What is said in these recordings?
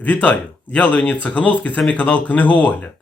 Вітаю! Я Леонід Цехановський, це мій канал Книгоогляд.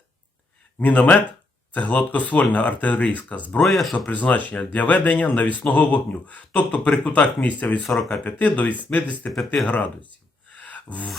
Міномет це гладкоствольна артилерійська зброя, що призначена для ведення навісного вогню, тобто при кутах місця від 45 до 85 градусів.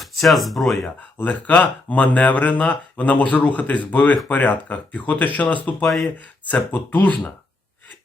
Ця зброя легка, маневрена, вона може рухатись в бойових порядках. Піхота, що наступає, це потужна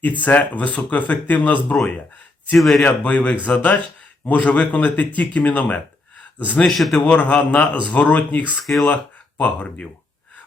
і це високоефективна зброя. Цілий ряд бойових задач може виконати тільки міномет знищити ворога на зворотніх схилах пагорбів,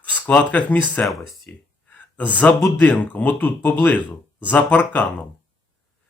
в складках місцевості, за будинком, отут поблизу, за парканом.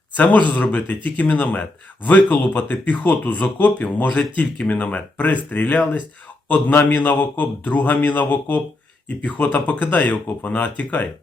Це може зробити тільки міномет. Виколупати піхоту з окопів може тільки міномет. Пристрілялись, одна міна в окоп, друга міна в окоп, і піхота покидає окоп, вона тікає.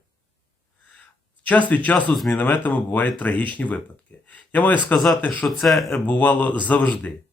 Час від часу з мінометами бувають трагічні випадки. Я маю сказати, що це бувало завжди.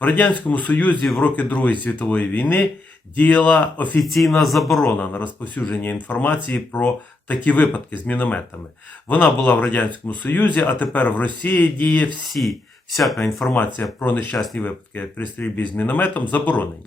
В Радянському Союзі в роки Другої світової війни діяла офіційна заборона на розповсюдження інформації про такі випадки з мінометами. Вона була в Радянському Союзі, а тепер в Росії діє всі, всяка інформація про нещасні випадки при стрільбі з мінометом заборонені.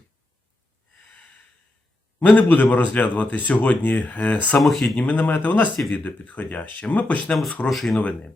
Ми не будемо розглядувати сьогодні е, самохідні міномети. У нас є відео підходяще. Ми почнемо з хорошої новини.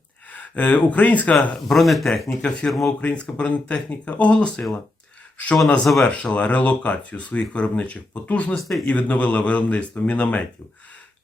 Е, Українська бронетехніка, фірма Українська бронетехніка оголосила, що вона завершила релокацію своїх виробничих потужностей і відновила виробництво мінометів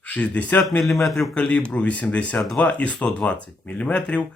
60 мм калібру, 82 і 120 мм,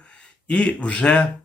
і вже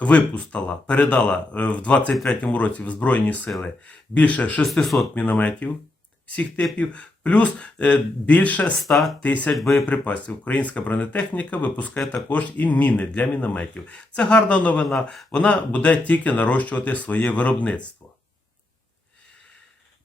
випустила, передала е, в 23-му році в Збройні сили більше 600 мінометів всіх типів, плюс е, більше 100 тисяч боєприпасів. Українська бронетехніка випускає також і міни для мінометів. Це гарна новина. Вона буде тільки нарощувати своє виробництво.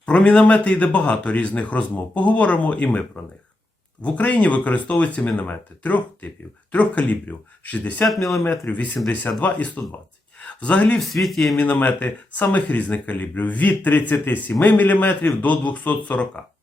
Про міномети йде багато різних розмов. Поговоримо і ми про них. В Україні використовуються міномети трьох типів, трьох калібрів 60 мм, 82 і 120. Взагалі в світі є міномети самих різних калібрів від 37 мм до 240. Е,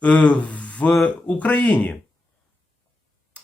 В Україні,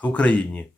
Україні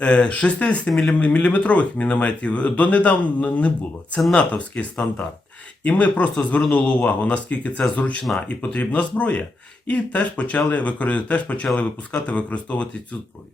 60-мм мінометів донедавна не було. Це натовський стандарт. І ми просто звернули увагу, наскільки це зручна і потрібна зброя, і теж почали, теж почали випускати, використовувати цю зброю.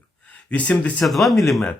82 мм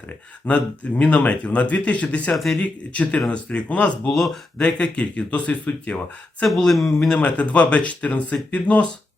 на мінометів на 2010 рік, 2014 рік у нас було деяка кількість, досить суттєва. Це були міномети 2Б14 піднос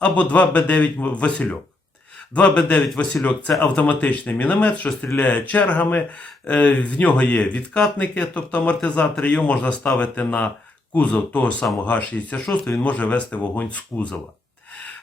або 2Б9 Васильок. 2Б9 Васильок це автоматичний міномет, що стріляє чергами. Е, В нього є відкатники, тобто амортизатори. Його можна ставити на кузов того самого Г-66, він може вести вогонь з кузова.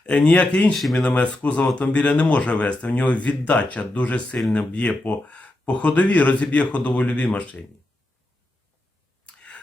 Е, Ніякий інший міномет з кузова автомобіля не може вести. В нього віддача дуже сильно б'є по, по ходовій, розіб'є ходову любій машині.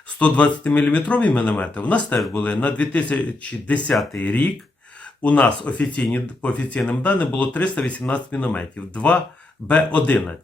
120 мм міномети у нас теж були на 2010 рік. У нас офіційні, по офіційним даним було 318 мінометів, 2 Б11.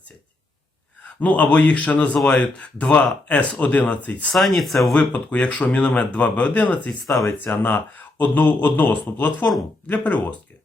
Ну, або їх ще називають 2 С11 Сані. Це в випадку, якщо міномет 2Б11 ставиться на одну одноосну платформу для перевозки.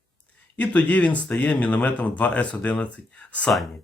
І тоді він стає мінометом 2С11 Сані.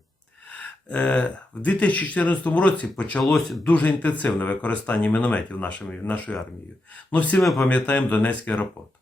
Е, В 2014 році почалось дуже інтенсивне використання мінометів нашими, нашою армією. Ну, всі ми пам'ятаємо Донецький аеропорт.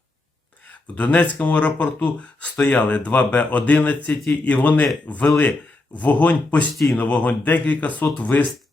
В Донецькому аеропорту стояли 2Б-11, і вони вели вогонь постійно, вогонь декілька сот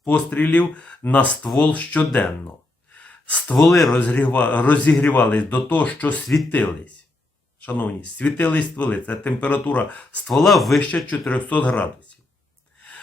пострілів на ствол щоденно. Стволи розігрівались до того, що світились. Шановні, світились стволи. Це температура ствола вища 400 градусів.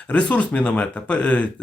Ресурс міномета, е,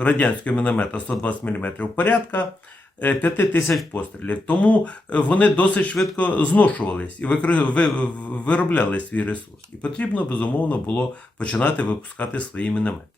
радянського міномета 120 мм порядка 5 тисяч пострілів. Тому е, вони досить швидко зношувались і виробляли свій ресурс. І потрібно, безумовно, було починати випускати свої міномети.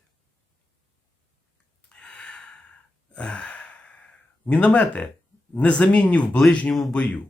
Міномети незамінні в ближньому бою,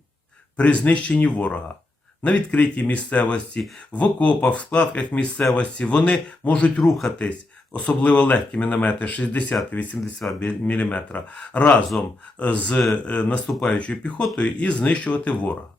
при знищенні ворога. На відкритій місцевості, в окопах, в складках місцевості вони можуть рухатись, особливо легкі міномети 60-80 мм, разом з е, наступаючою піхотою і знищувати ворога.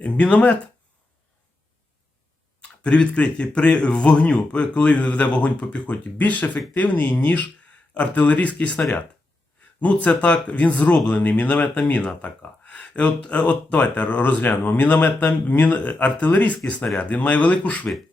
Міномет при відкритті, при вогню, коли він веде вогонь по піхоті, більш ефективний, ніж артилерійський снаряд. Ну, це так, він зроблений, мінометна міна така. Е, От, е, от давайте розглянемо. Мінометна, мін, артилерійський снаряд він має велику швидкість.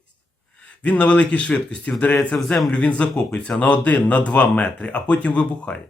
Він на великій швидкості вдаряється в землю, він закопується на 1, на 2 метри, а потім вибухає.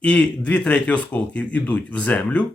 І дві треті осколків ідуть в землю,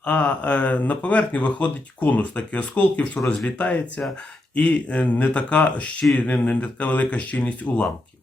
а е, на поверхні виходить конус таких осколків, що розлітається, і е, не така, щі, не, не така велика щільність уламків.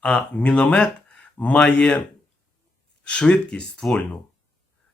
А міномет має швидкість ствольну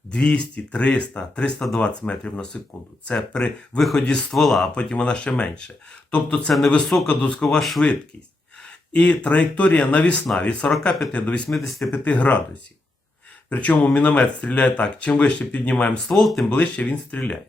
200, 300, 320 метрів на секунду. Це при виході ствола, а потім вона ще менше. Тобто це невисока доскова швидкість. І траєкторія навісна від 45 до 85 градусів. Причому міномет стріляє так: чим вище піднімаємо ствол, тим ближче він стріляє.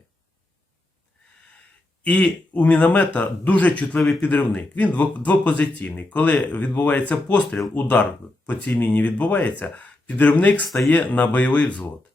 І у міномета дуже чутливий підривник. Він двопозиційний. Коли відбувається постріл, удар по цій міні відбувається, підривник стає на бойовий взвод.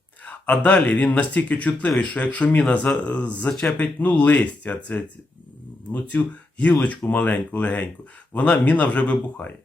А далі він настільки чутливий, що якщо міна зачепить ну, листя, це, ну, цю гілочку маленьку, легеньку, вона міна вже вибухає.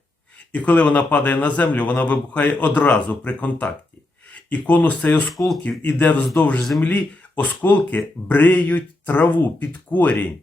І коли вона падає на землю, вона вибухає одразу при контакті. І конус цей осколків іде вздовж землі, осколки бриють траву під корінь.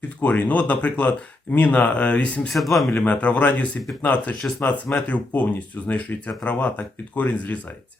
Під корінь. Ну, от, наприклад, міна е, 82 мм в радіусі 15-16 метрів повністю знищується трава, так під корінь зрізається.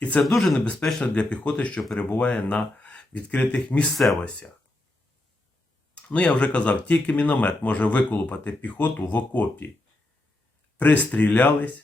І це дуже небезпечно для піхоти, що перебуває на відкритих місцевостях. Ну, я вже казав, тільки міномет може виколупати піхоту в окопі. Пристрілялись.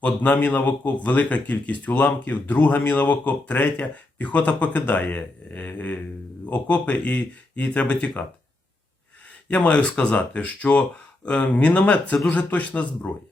Одна міна в окоп, велика кількість уламків, друга міна в окоп, третя. Піхота покидає е, окопи і їй треба тікати. Я маю сказати, що е, міномет це дуже точна зброя.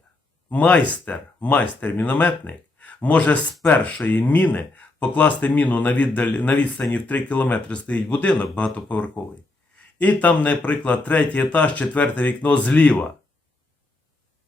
Майстер, майстер-мінометник може з першої міни покласти міну на, віддаль, на відстані в 3 км стоїть будинок багатоповерховий. І там, наприклад, третій етаж, четверте вікно зліва.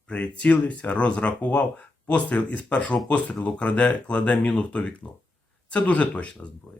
Прицілився, розрахував, постріл і з першого пострілу краде, кладе міну в то вікно. Це дуже точна зброя.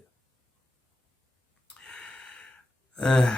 Е,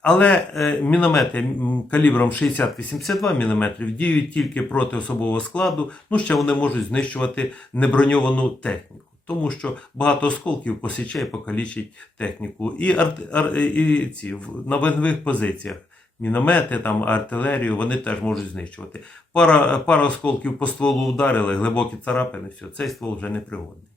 але е, міномети калібром 60-82 мм діють тільки проти особового складу, ну ще вони можуть знищувати неброньовану техніку. Тому що багато осколків посічає, покалічить техніку. І, арт, ар, і ці на вогневих позиціях міномети, там, артилерію, вони теж можуть знищувати. Пара, пара осколків по стволу ударили, глибокі царапини, все, цей ствол вже не пригодний.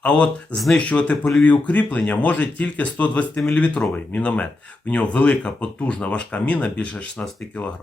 А от знищувати польові укріплення може тільки 120-мм міномет. В нього велика, потужна, важка міна більше 16 кг.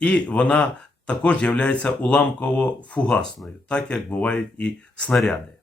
І вона також є уламково-фугасною, так як бувають і снаряди.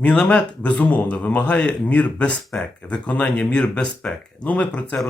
Міномет, безумовно, вимагає мір безпеки, виконання мір безпеки. Ну, ми про це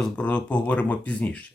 поговоримо пізніше.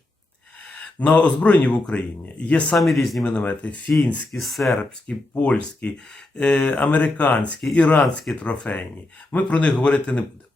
На озброєнні в Україні є самі різні міномети: фінські, сербські, польські, е, американські, іранські трофейні. Ми про них говорити не будемо.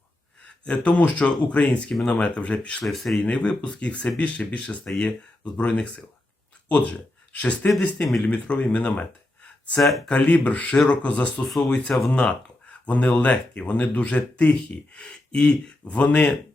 Е, Тому що українські міномети вже пішли в серійний випуск, їх все більше і більше стає в Збройних силах. Отже, 60-мм міномети. Це калібр широко застосовується в НАТО. Вони легкі, вони дуже тихі і вони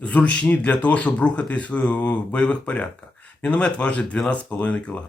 зручні для того, щоб рухатись в бойових порядках. Міномет важить 12,5 кг.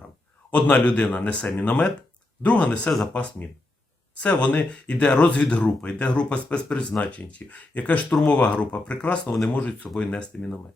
Одна людина несе міномет, друга несе запас мін. Все, вони йде розвідгрупа, йде група спецпризначенців, якась штурмова група. Прекрасно вони можуть з собою нести міномет.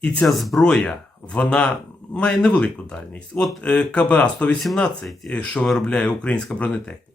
І ця зброя, вона має невелику дальність. От е, КБА 118, е, що виробляє українська бронетехніка,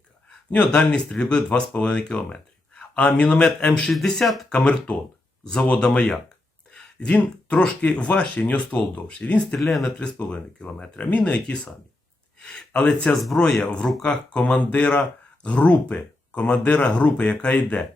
в нього дальність стрільби 2,5 км. А міномет М60 Камертон завода Маяк, він трошки важчий, в нього ствол довший. Він стріляє на 3,5 км, а міни ті самі. Але ця зброя в руках командира групи, командира групи, яка йде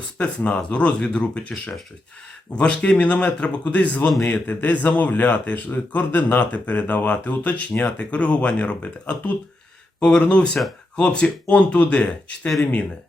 спецназу, розвідгрупи чи ще щось. Важкий міномет треба кудись дзвонити, десь замовляти, координати передавати, уточняти, коригування робити. А тут повернувся, хлопці, он туди, чотири міни.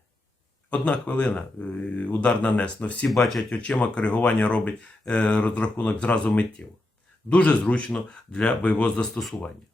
Одна хвилина, е, удар нанесено. Всі бачать очима, коригування робить е, розрахунок зразу миттєво. Дуже зручно для бойового застосування.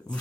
В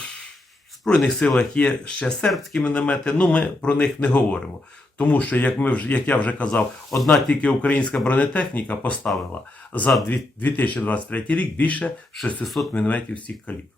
Збройних силах є ще сербські міномети, ну ми про них не говоримо. Тому що, як, ми як я вже казав, одна тільки українська бронетехніка поставила за 2023 рік більше 600 мінометів всіх калібрів.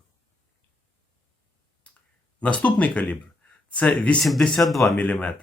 Наступний калібр це 82 мм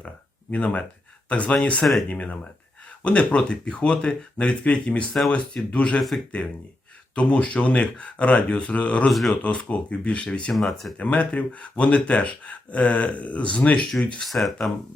міномети, так звані середні міномети. Вони проти піхоти на відкритій місцевості дуже ефективні, тому що у них радіус розльоту осколків більше 18 метрів. Вони теж е, знищують все там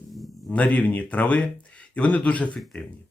на рівні трави, і вони дуже ефективні.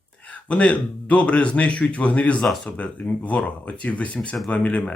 Вони добре знищують вогневі засоби ворога, оці 82 мм.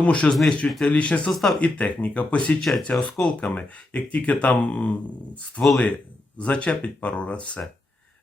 Тому що знищують лічний состав і техніка, посічаться осколками, як тільки там стволи зачепять пару раз все.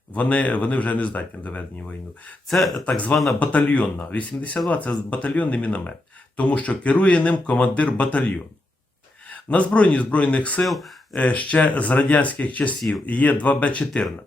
Вони, вони вже не здатні до ведення війну. Це так звана батальйонна. 82 це батальйонний міномет, тому що керує ним командир батальйону. На збройні Збройних сил е, ще з радянських часів є 2Б-14.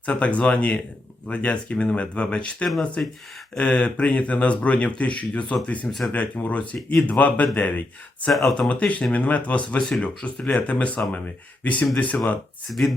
Це так звані радянський міномет 2Б-14, е, прийнятий на озброєння в 1983 році, і 2Б-9. Це автоматичний міномет Вас- Васильок, що стріляє тими самими 80,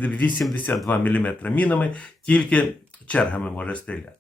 82 мм мінами, тільки чергами може стріляти.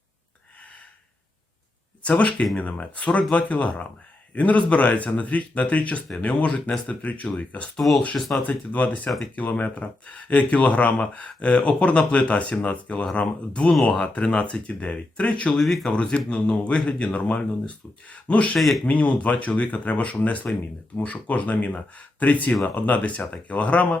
Це важкий міномет, 42 кг. Він розбирається на три, на три частини. Його можуть нести три чоловіка. Ствол 16,2 км, е, кілограма, е, опорна плита 17 кг, двунога 13,9. Три чоловіка в розібненому вигляді нормально несуть. Ну, ще як мінімум два чоловіка треба, щоб несли міни, тому що кожна міна 3,1 кг.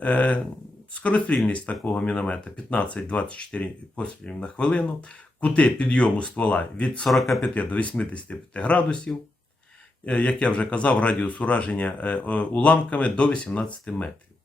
Е, скорострільність такого міномета 15-24 пострілів на хвилину. Кути підйому ствола від 45 до 85 градусів. Е, Як я вже казав, радіус ураження е, е, уламками до 18 метрів.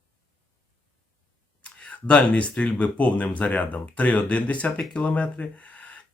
Дальність стрільби повним зарядом 3,1 км.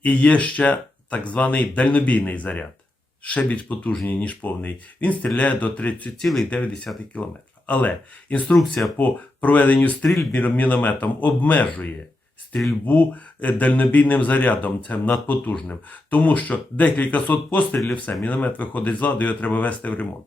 І є ще так званий дальнобійний заряд, ще більш потужний, ніж повний. Він стріляє до 30,9 км. Але інструкція по проведенню стрільб мінометом обмежує стрільбу е, дальнобійним зарядом, цим надпотужним. Тому що декілька сот пострілів, все, міномет виходить з ладу, його треба вести в ремонт.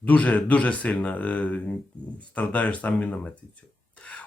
Дуже, дуже сильно е, страдаєш сам міномет від цього.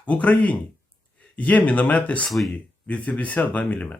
В Україні є міномети свої від 52 мм.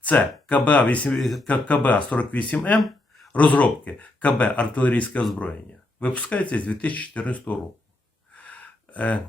Це КБА, 8 КБА 48М, розробки КБ артилерійське озброєння. Випускається з 2014 року. Е,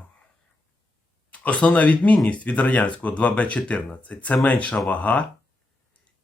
Основна відмінність від радянського 2Б14 це менша вага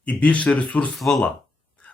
і більший ресурс ствола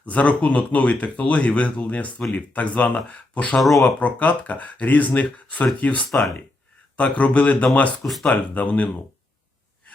за рахунок нової технології виготовлення стволів, так звана пошарова прокатка різних сортів сталі. Так робили дамаську сталь в давнину.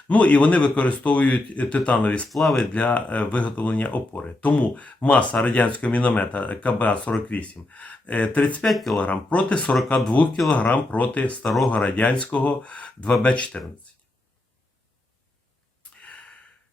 Ну і вони використовують е, титанові сплави для е, виготовлення опори. Тому маса радянського міномета КБА-48 е, 35 кг проти 42 кг проти старого радянського 2Б14.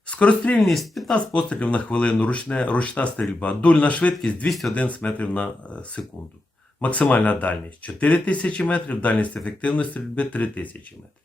Скорострільність 15 пострілів на хвилину, ручне, ручна стрільба, дульна швидкість 211 метрів на е, секунду. Максимальна дальність 4000 метрів, дальність ефективної стрільби 3000 метрів.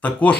Також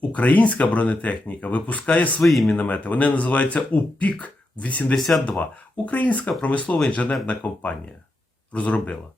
українська бронетехніка випускає свої міномети. Вони називаються УПІК-82. Українська промислова інженерна компанія розробила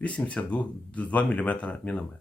82 мм міномет.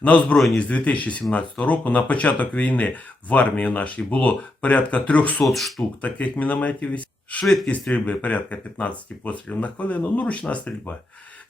На озброєнні з 2017 року на початок війни в армії нашій було порядка 300 штук таких мінометів. Швидкість стрільби порядка 15 пострілів на хвилину, ну ручна стрільба.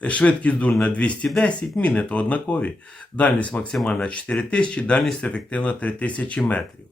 Швидкість дульна 210, міни то однакові. Дальність максимальна 4000, дальність ефективна 3000 метрів.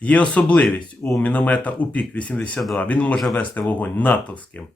Є особливість у міномета УПІК-82. Він може вести вогонь натовським,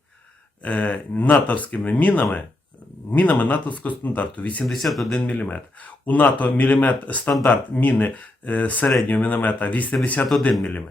е, натовськими мінами, мінами натовського стандарту 81 мм. У НАТО мілімет, стандарт міни е, середнього міномета 81 мм.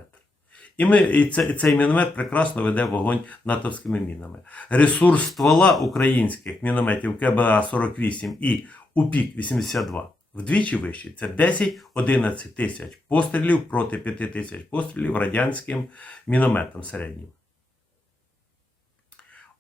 І, ми, і це- цей міномет прекрасно веде вогонь натовськими мінами. Ресурс ствола українських мінометів КБА-48 і УПІК-82 вдвічі вищий. Це 10-11 тисяч пострілів проти 5 тисяч пострілів радянським мінометом середнім.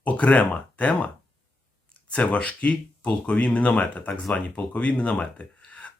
Окрема тема це важкі полкові міномети, так звані полкові міномети.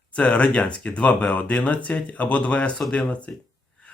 Це радянські 2Б11 або 2С11.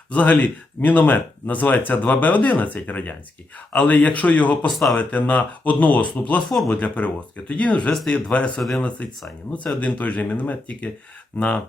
Взагалі, міномет називається 2Б11 радянський, але якщо його поставити на одноосну платформу для перевозки, тоді він вже стає 2С11 Сані. Ну, це один той же міномет, тільки на,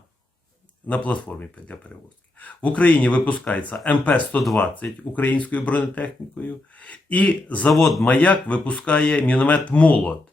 на платформі для перевозки. В Україні випускається МП-120 українською бронетехнікою, і завод Маяк випускає міномет Молот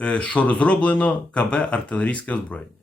е, що розроблено КБ артилерійське озброєння.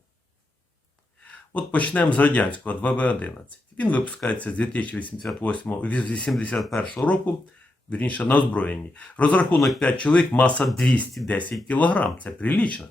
От почнемо з радянського 2Б11. Він випускається з 2081 року, вірніше на озброєнні. Розрахунок 5 чоловік, маса 210 кг. Це прилічно.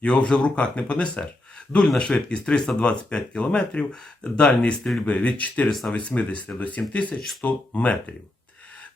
Його вже в руках не понесеш. Дульна швидкість 325 км, дальність стрільби від 480 до 7100 метрів.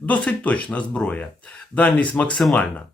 Досить точна зброя. Дальність максимальна.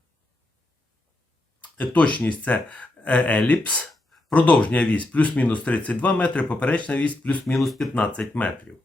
Точність це е, еліпс. Продовження вісь плюс-мінус 32 метри, поперечна вісь плюс-мінус 15 метрів.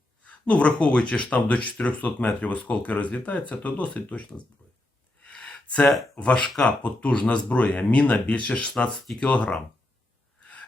Ну, враховуючи, що там до 400 метрів осколки розлітаються, то досить точна зброя. Це важка, потужна зброя, міна більше 16 кг.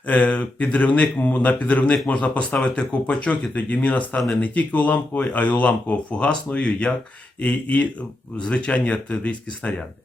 Е, Підривник, на підривник можна поставити ковпачок, і тоді міна стане не тільки уламковою, а й уламково-фугасною, як і, і звичайні артилерійські снаряди.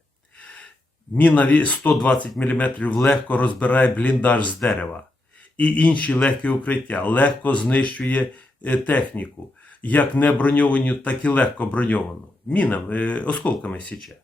Міна 120 мм легко розбирає бліндаж з дерева і інші легкі укриття, легко знищує е, техніку, як не броньовану, так і легко броньовану. Міна е, осколками січе.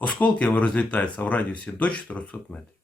Осколки розлітаються в радіусі до 400 метрів.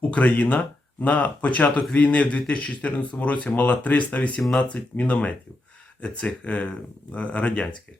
Україна на початок війни в 2014 році мала 318 мінометів е, цих радянських.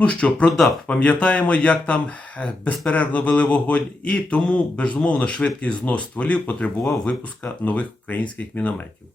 Ну що, продав, пам'ятаємо, як там е, безперервно вели вогонь, і тому, безумовно, швидкий знос стволів потребував випуска нових українських мінометів.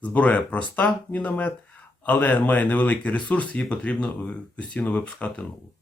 Зброя проста, міномет, але має невеликий ресурс, її потрібно постійно випускати нову.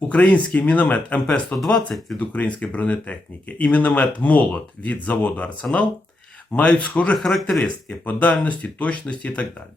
Український міномет МП-120 від української бронетехніки і міномет Молот від заводу Арсенал мають схожі характеристики по дальності, точності і так далі.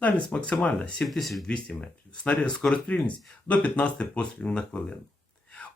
Дальність максимальна 7200 метрів. Снаряд скорострільність до 15 пострілів на хвилину.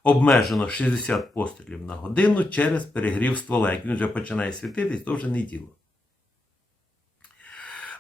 Обмежено 60 пострілів на годину через перегрів ствола. Як він вже починає світитись, то вже не діло.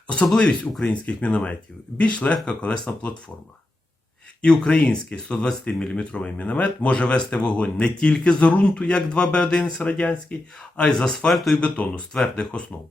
Особливість українських мінометів більш легка колесна платформа. І український 120-мм міномет може вести вогонь не тільки з ґрунту, як 2Б1 радянський, а й з асфальту і бетону з твердих основ.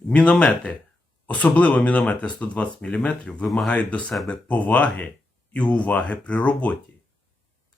Міномети, особливо міномети 120 мм, вимагають до себе поваги і уваги при роботі.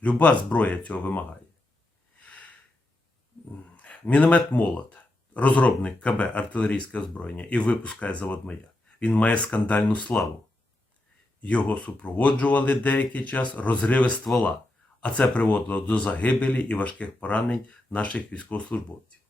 Люба зброя цього вимагає. Міномет Молот, розробник КБ артилерійське озброєння і випускає завод Маяк. Він має скандальну славу. Його супроводжували деякий час розриви ствола, а це приводило до загибелі і важких поранень наших військовослужбовців.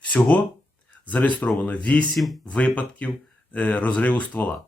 Всього зареєстровано 8 випадків розриву ствола.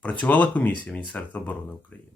Працювала комісія Міністерства оборони України.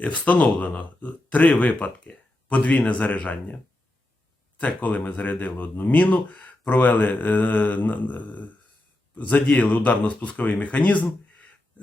Е, Встановлено три випадки подвійне заряджання. Це коли ми зарядили одну міну, провели, е, е, задіяли ударно-спусковий механізм,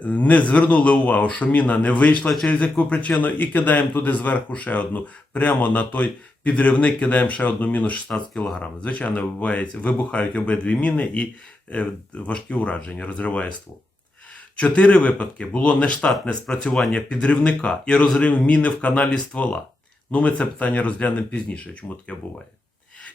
не звернули увагу, що міна не вийшла через яку причину, і кидаємо туди зверху ще одну. Прямо на той підривник кидаємо ще одну міну 16 кг. Звичайно, вибухають обидві міни і е, важкі ураження, розриває ствол. Чотири випадки було нештатне спрацювання підривника і розрив міни в каналі ствола. Ну, ми це питання розглянемо пізніше, чому таке буває.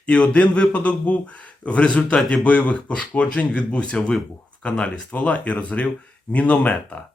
І один випадок був в результаті бойових пошкоджень відбувся вибух в каналі ствола і розрив міномета.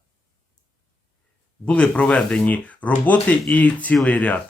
Були проведені роботи і цілий ряд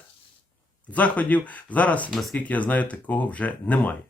заходів. Зараз, наскільки я знаю, такого вже немає.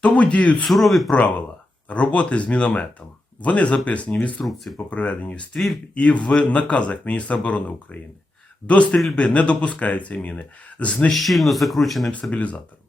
Тому діють сурові правила роботи з мінометом. Вони записані в інструкції по проведенню стрільб і в наказах Міністра оборони України. До стрільби не допускаються міни з нещільно закрученим стабілізатором,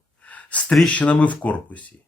з тріщинами в корпусі,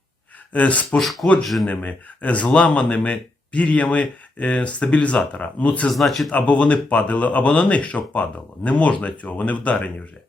е, з пошкодженими, е, зламаними пір'ями е, стабілізатора. Ну, це значить, або вони падали, або на них що падало. Не можна цього, вони вдарені вже.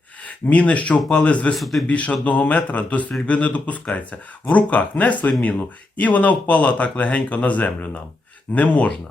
Міни, що впали з висоти більше одного метра, до стрільби не допускається. В руках несли міну, і вона впала так легенько на землю нам. Не можна.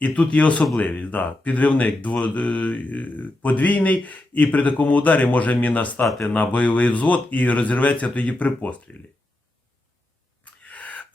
І тут є особливість. Да. Підривник е, подвійний, і при такому ударі може міна стати на бойовий взвод і розірветься тоді при пострілі.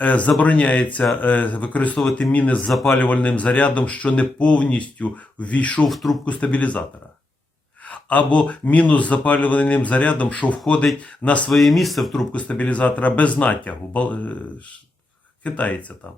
Е, Забороняється е, використовувати міни з запалювальним зарядом, що не повністю ввійшов в трубку стабілізатора. Або мінус з запалювальним зарядом, що входить на своє місце в трубку стабілізатора без натягу, е, хитається там.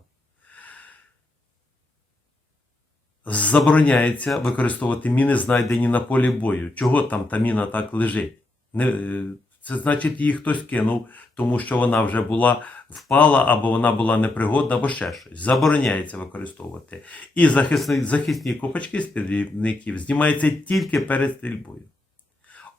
Забороняється використовувати міни, знайдені на полі бою. Чого там та міна так лежить? Не, е, це значить, її хтось кинув, тому що вона вже була впала, або вона була непригодна, або ще щось. Забороняється використовувати. І захисні, захисні копачки з підвівників знімаються тільки перед стрільбою.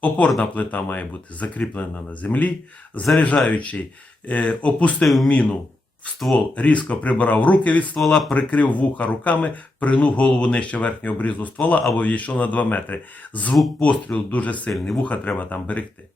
Опорна плита має бути закріплена на землі. Заряджаючий е, опустив міну в ствол, різко прибрав руки від ствола, прикрив вуха руками, пригнув голову нижче верхнього обрізу ствола або війшов на 2 метри. Звук пострілу дуже сильний, вуха треба там берегти.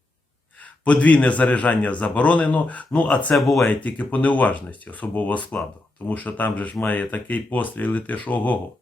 Подвійне заряджання заборонено, ну а це буває тільки по неуважності особового складу, тому що там же ж має такий постріл лети, що ого.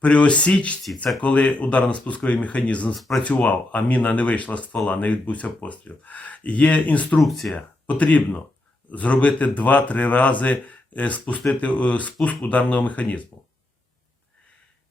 При осічці, це коли ударно-спусковий механізм спрацював, а міна не вийшла з ствола, не відбувся постріл. Є інструкція. Потрібно зробити 2-3 рази е, спустити е, спуск ударного механізму.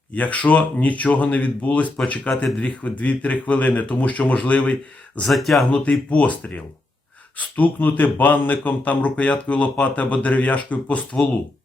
Якщо нічого не відбулось, почекати 2-3 хвилини, тому що можливий затягнутий постріл, стукнути банником там рукояткою лопати або дерев'яшкою по стволу.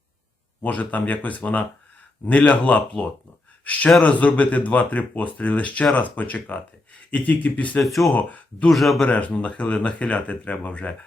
Може, там якось вона не лягла плотно. Ще раз зробити 2-3 постріли, ще раз почекати. І тільки після цього дуже обережно нахили, нахиляти треба вже.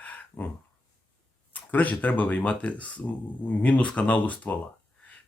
Коротше, треба виймати з- міну з каналу ствола.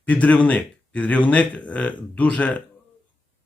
Підривник. Підривник е, дуже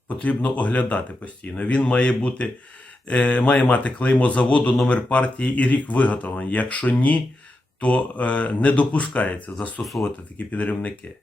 потрібно оглядати постійно. Він має бути, е, має мати клеймо заводу, номер партії і рік виготовлення. Якщо ні, то е, не допускається застосовувати такі підривники.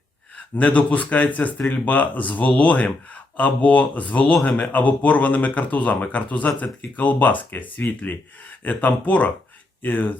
Не допускається стрільба з вологим або з вологими, або порваними картузами. Картуза це такі колбаски світлі. Там порох,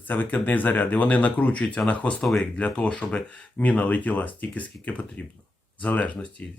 це викидний заряд, і вони накручуються на хвостовик для того, щоб міна летіла стільки, скільки потрібно. В залежності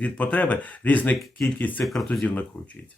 від потреби, різна кількість цих картузів накручується.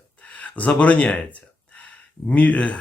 Забороняється е,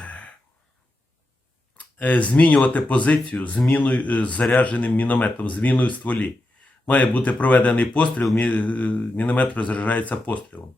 е, змінювати позицію зміною, е, зарядженим мінометом, зміною стволі. Має бути проведений постріл, міномет розряджається пострілом.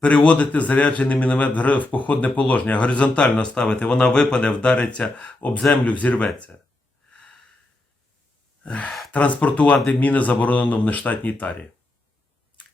Переводити заряджений міномет в походне положення, горизонтально ставити, вона випаде, вдариться об землю, взірветься. Транспортувати міни заборонено в нештатній тарі.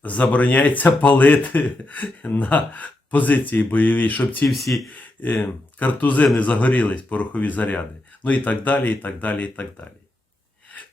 Забороняється палити на позиції бойовій, щоб ці всі е, картузи не загорілись, порохові заряди. Ну і так далі, і так далі, і так далі.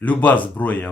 Люба зброя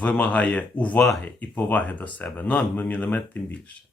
вимагає уваги і поваги до себе. Ну, а міномет тим більше.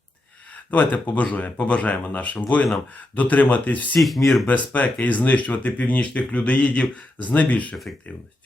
Давайте побажаємо, побажаємо нашим воїнам дотриматись всіх мір безпеки і знищувати північних людоїдів з найбільшою ефективністю.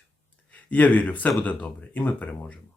Я вірю, все буде добре, і ми переможемо.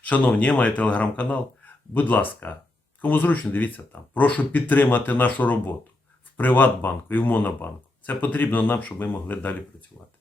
Шановні, я маю телеграм-канал. Будь ласка, кому зручно, дивіться там. Прошу підтримати нашу роботу в Приватбанку і в Монобанку. Це потрібно нам, щоб ми могли далі працювати.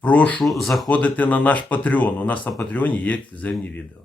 Прошу заходити на наш Patreon. У нас на Патреоні є ексклюзивні відео.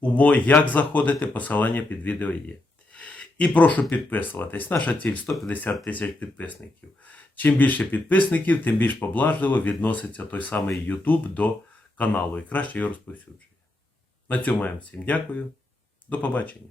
Умо, як заходити, посилання під відео є. І прошу підписуватись. Наша ціль 150 тисяч підписників. Чим більше підписників, тим більш поблажливо відноситься той самий YouTube до каналу і краще його розповсюджує. На цьому я всім дякую. До побачення.